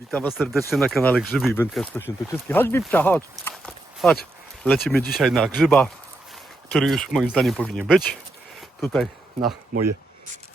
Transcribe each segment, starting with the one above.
Witam Was serdecznie na kanale Grzyby i Wędkarstwo Świętokrzyskie. Chodź Bibcia, chodź. Chodź. Lecimy dzisiaj na grzyba, który już moim zdaniem powinien być. Tutaj na moje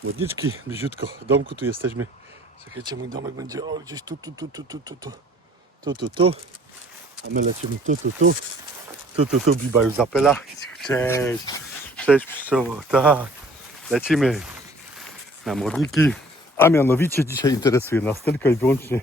młodniczki, bliziutko domku. Tu jesteśmy. Czekajcie, mój domek będzie o, gdzieś tu, tu, tu, tu, tu, tu, tu, tu, tu, tu. A my lecimy tu, tu, tu. Tu, tu, tu, Biba już zapela. Cześć. Cześć pszczoło, tak. Lecimy na młodniki. A mianowicie dzisiaj interesuje nas tylko i wyłącznie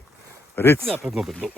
ryc. Na pewno będą.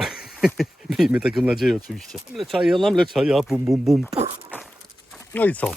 Miejmy taką nadzieję oczywiście. Mleczaja na mleczaja, bum, bum, bum. No i co?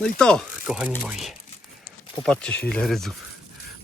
No i to, kochani moi. Popatrzcie się ile rydzów.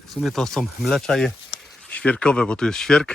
W sumie to są mleczaje świerkowe, bo tu jest świerk.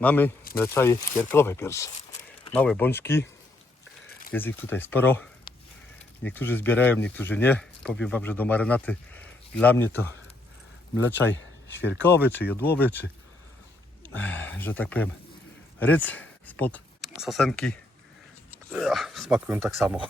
Mamy mleczaje świerkowe pierwsze. Małe bączki. Jest ich tutaj sporo. Niektórzy zbierają, niektórzy nie. Powiem Wam, że do marynaty dla mnie to mleczaj świerkowy, czy jodłowy, czy że tak powiem ryc spod sosenki smakują tak samo.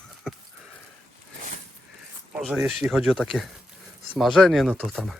Może jeśli chodzi o takie smażenie, no to tam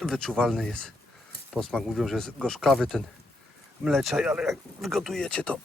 wyczuwalny jest posmak. Mówią, że jest gorzkawy ten mleczaj, ale jak wygotujecie to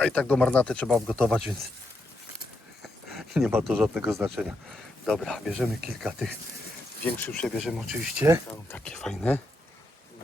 a i tak do marnaty trzeba wgotować, więc nie ma to żadnego znaczenia. Dobra, bierzemy kilka tych większych przebierzemy oczywiście. Takie fajne.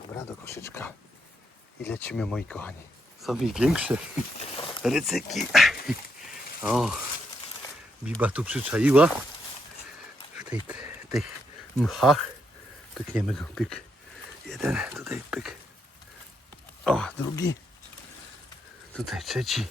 Dobra, do koszyczka. I lecimy moi kochani. Są i większe rycyki. O, Biba tu przyczaiła. W tej, tych mchach. Pykniemy go, pyk. Jeden, tutaj pyk. O, drugi. Tutaj trzeci.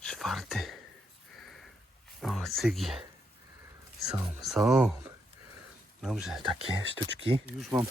Czwarty. O, cygie. Są, są. Dobrze, takie sztuczki. Już mam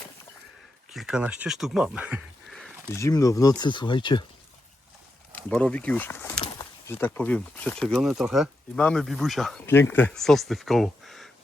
kilkanaście sztuk mam. Zimno w nocy, słuchajcie. Borowiki już, że tak powiem, przetrzebione trochę. I mamy bibusia. Piękne sosny w koło.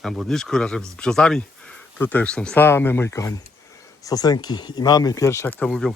Na modniczku razem z brzozami. Tutaj już są same, moi kochani, sosenki. I mamy pierwsze, jak to mówią,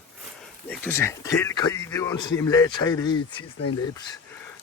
Niektórzy tylko i wyłącznie mleczaj rydz jest najlepszy.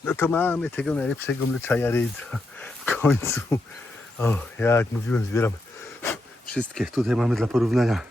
No to mamy tego najlepszego mleczaja rydza. W końcu. O, ja jak mówiłem, zbieram wszystkie. Tutaj mamy dla porównania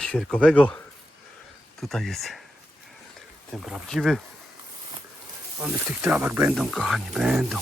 świerkowego. Tutaj jest ten prawdziwy. One w tych trawach będą, kochani, będą.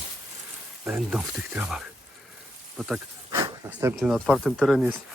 Będą w tych trawach. Bo tak następny na otwartym terenie jest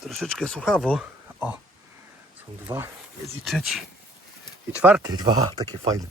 troszeczkę suchawo. O, są dwa. Jest i trzeci. I czwarty. Dwa takie fajne.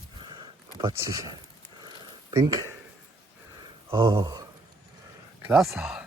Popatrzcie się. Pink. O. Klasa.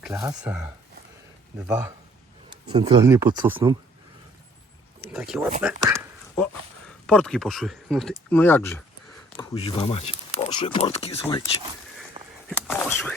Klasa. Dwa. Centralnie pod sosną. Takie ładne. O. Portki poszły. No, ty, no jakże. Kuźwa mać. Poszły portki, słuchajcie. Poszły.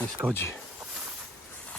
Nie szkodzi.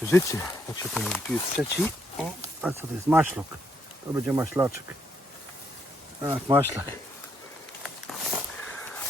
Życie. Jak się to mówi. Tu jest trzeci. O, a co to jest? Maślok. To będzie maślaczek. Tak, maślak.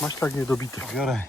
Maślak niedobity. Biorę.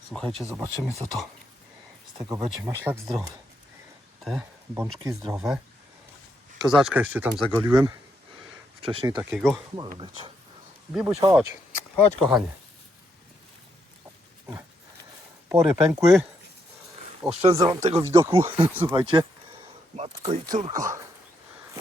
Słuchajcie, zobaczymy co to z tego będzie. Maślak zdrowy. Te bączki zdrowe. Kozaczka jeszcze tam zagoliłem. Wcześniej takiego. Może być. Bibuś, chodź. Chodź, kochanie. Pory pękły. Oszczędzę wam tego widoku. Słuchajcie. Matko i córko.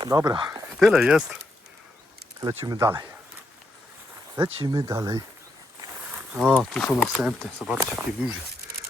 Dobra, tyle jest. Lecimy dalej. Lecimy dalej. O, tu są następne. Zobaczcie, jakie duże.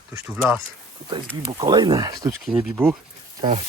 Ktoś tu wlazł. Tutaj z bibu kolejne sztuczki, nie bibu? Tak.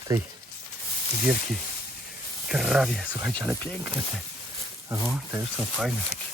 W tej wielkiej trawie. Słuchajcie, ale piękne te. O, te już są fajne takie.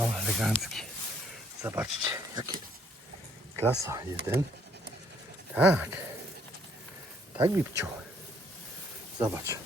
O, eleganckie. Zobaczcie, jakie. Klasa. Jeden. Tak. Tak, Bibciu. Zobacz.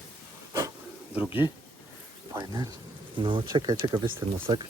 Drugi. Fajny. No, czekaj, czekaj, jest ten nosek.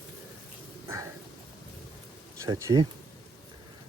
Trzeci.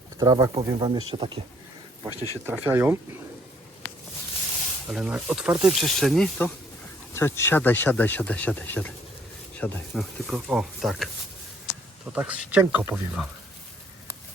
W trawach powiem Wam jeszcze takie właśnie się trafiają. Ale na otwartej przestrzeni to siadaj, siadaj, siadaj, siadaj, siadaj. Siadaj, no tylko, o, tak. To tak cienko powiem Wam.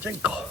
Cienko.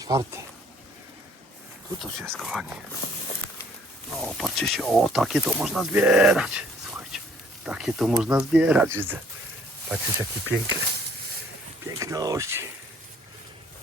Czwarty. Tu coś jest, kochani. No, patrzcie się, o, takie to można zbierać. Słuchajcie, takie to można zbierać, widzę. Patrzcie, jakie piękne. Piękności.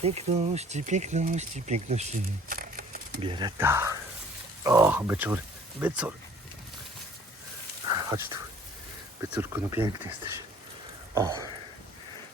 Piękności, piękności, piękności. Biereta. O, byczur, bycur. Chodź tu. Bycurku, no piękny jesteś. O,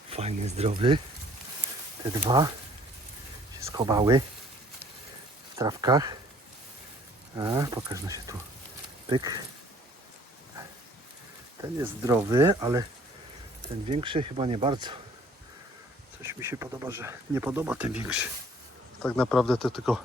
fajny, zdrowy. Te dwa się schowały w trawkach. A, pokaż no się tu. Pyk. Ten jest zdrowy, ale ten większy chyba nie bardzo. Coś mi się podoba, że nie podoba ten większy. Tak naprawdę to tylko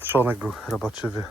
trzonek był robaczywy.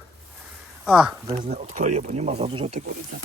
A, wezmę, odkleję, bo nie ma za dużo tego rydza.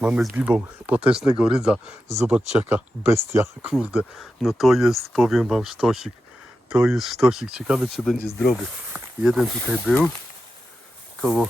Mamy z Bibą potężnego rydza. Zobaczcie jaka bestia, kurde. No to jest, powiem wam, sztosik. To jest sztosik. Ciekawe, czy będzie zdrowy. Jeden tutaj był. Koło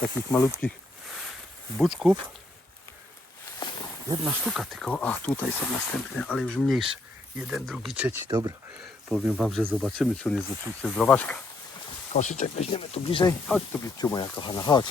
takich malutkich buczków. Jedna sztuka tylko. A tutaj są następne, ale już mniejsze. Jeden, drugi, trzeci. Dobra. Powiem wam, że zobaczymy, czy on jest oczywiście zdrowaśka. Koszyczek weźmiemy tu bliżej. Chodź tu, Biciu, moja kochana, chodź.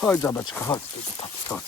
Chodź, żabeczka, chodź tu chodź.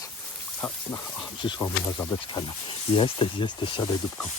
chodź. No, o, przyszła moja żabeczka, no. Jesteś, jesteś, siadaj dupką.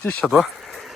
Gdzieś siadła?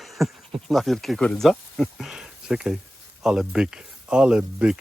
Na wielkiego rydza? czekaj, ale byk, ale byk.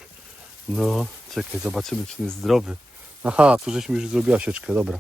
No, czekaj, zobaczymy, czy on jest zdrowy. Aha, tu żeśmy już zrobiła sieczkę, dobra.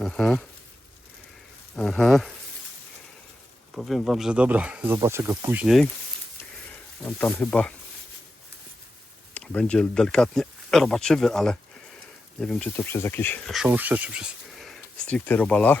Aha. Aha. Powiem wam, że dobra, zobaczę go później. On tam chyba będzie delikatnie robaczywy, ale nie wiem, czy to przez jakieś chrząszcze, czy przez stricte robala.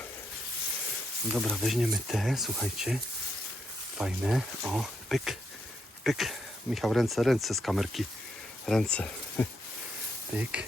Dobra, weźmiemy te, słuchajcie. Fajne. O, pyk, pyk. Michał, ręce, ręce z kamerki. Ręce. Pyk.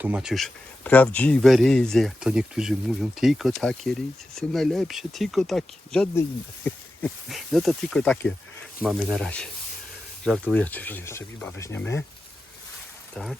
Tu macie już prawdziwe ryzy, jak to niektórzy mówią. Tylko takie ryzy są najlepsze, tylko takie, żadne inne. No to tylko takie mamy na razie. Żartuję oczywiście. Jeszcze biba weźmiemy. Tak.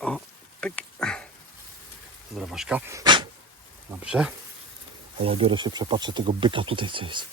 O, pyk. Zdrowaśka. Dobrze. A ja biorę się przepatrzę tego byka tutaj, co jest.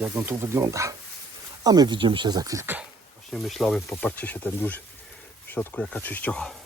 Jak on tu wygląda. A my widzimy się za chwilkę. Właśnie myślałem, popatrzcie się ten duży. W środku jaka czyściocha.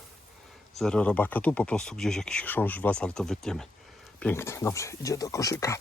Zero robaka. Tu po prostu gdzieś jakiś chrząszcz was, ale to wytniemy. Piękny. Dobrze, idzie do koszyka.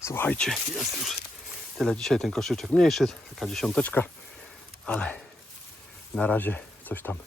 Słuchajcie, jest już tyle dzisiaj ten koszyczek mniejszy, taka dziesiąteczka, ale na razie coś tam,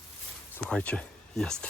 słuchajcie, jest.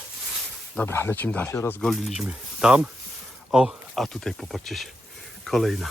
Dobra, lecimy dalej. Rozgoliliśmy tam, o, a tutaj popatrzcie się, kolejna,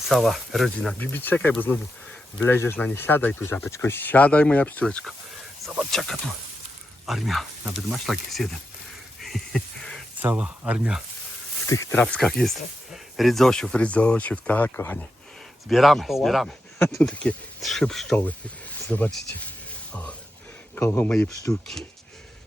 cała rodzina. Bibi, czekaj, bo znowu wleziesz na nie, siadaj tu żabeczko, siadaj moja psułeczko. Zobacz jaka tu armia, nawet maślak jest jeden. Cała armia w tych trapskach jest. Rydzosiów, rydzosiów, tak kochanie. Zbieramy, zbieramy. Tu takie trzy pszczoły. Zobaczcie. O, koło mojej pszczółki.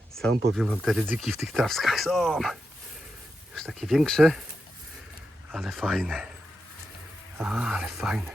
Sam powiem wam, te rydzyki w tych trawskach są. Już takie większe, ale fajne. A, ale fajne.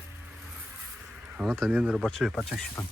O, ten jeden robaczyły, patrz jak się tam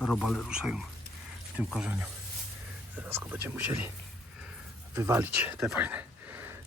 robale ruszają w tym korzeniu. Zaraz go będziemy musieli wywalić, te fajne.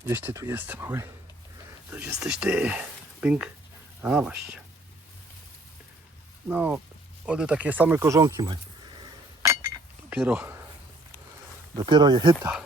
Gdzieś ty tu jest, mały? To jesteś ty. Pink. A właśnie. No, one takie same korzonki mają. Dopiero, dopiero je chyta.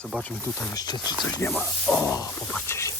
Zobaczmy tutaj jeszcze, czy coś nie ma. O, popatrzcie się.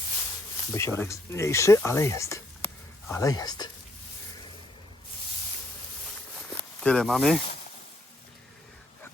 Bysiorek mniejszy, ale jest. Ale jest. Tyle mamy.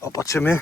Opatrzymy.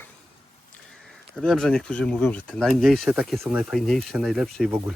Ja wiem, że niektórzy mówią, że te najmniejsze takie są najfajniejsze, najlepsze i w ogóle.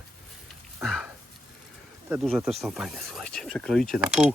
Te duże też są fajne, słuchajcie. Przekroicie na pół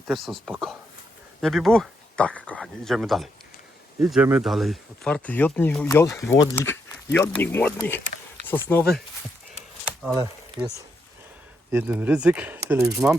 i też są spoko. Nie Bibu? Tak, kochanie, idziemy dalej. Idziemy dalej. Otwarty jodnik, jod, młodnik, jodnik, młodnik sosnowy, ale jest jeden ryzyk. Tyle już mam.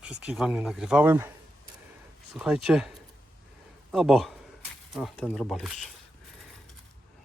Wszystkich wam nie nagrywałem. Słuchajcie, no bo o, ten robal jeszcze.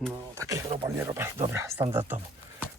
No, taki robal, nie robal. Dobra, standardowo.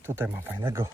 Tutaj mam fajnego.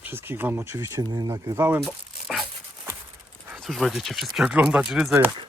Wszystkich Wam oczywiście nie nagrywałem, bo cóż będziecie wszystkie oglądać rydzę jak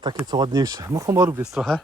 takie co ładniejsze. No humorów jest trochę.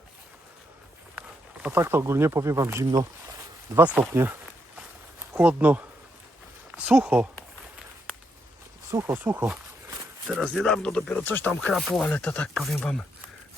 A tak to ogólnie powiem Wam zimno. Dwa stopnie. Chłodno. Sucho. Sucho, sucho. Teraz niedawno dopiero coś tam chrapło, ale to tak powiem Wam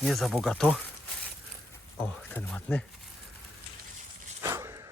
nie za bogato. O, ten ładny.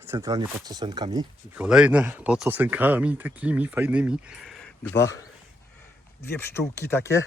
centralnie pod sosenkami. I kolejne pod sosenkami takimi fajnymi. Dwa, dwie pszczółki takie.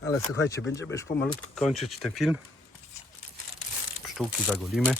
Ale słuchajcie, będziemy już pomalutku kończyć ten film. Pszczółki zagolimy.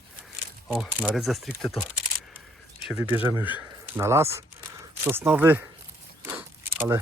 O, na rydze stricte to się wybierzemy już na las sosnowy. Ale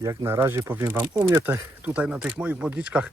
jak na razie powiem Wam, u mnie te, tutaj na tych moich modliczkach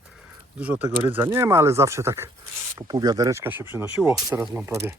dużo tego rydza nie ma, ale zawsze tak po pół wiadereczka się przynosiło. Teraz mam prawie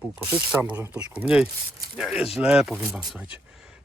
pół koszyczka, może troszkę mniej. Nie jest źle, powiem Wam, słuchajcie,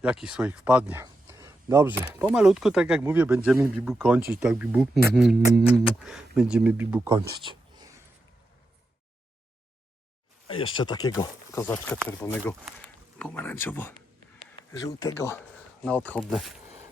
jaki słoik wpadnie. Dobrze, pomalutku, tak jak mówię, będziemy bibu kończyć, tak bibu? Będziemy bibu kończyć. A jeszcze takiego kozaczka czerwonego, pomarańczowo-żółtego na odchodne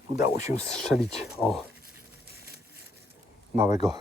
udało się strzelić o małego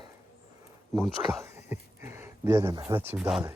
mączka. Bierzemy, lecimy dalej.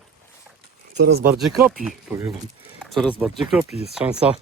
Coraz bardziej kropi, powiem wam. Coraz bardziej kropi. Jest szansa,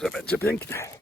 że będzie pięknie.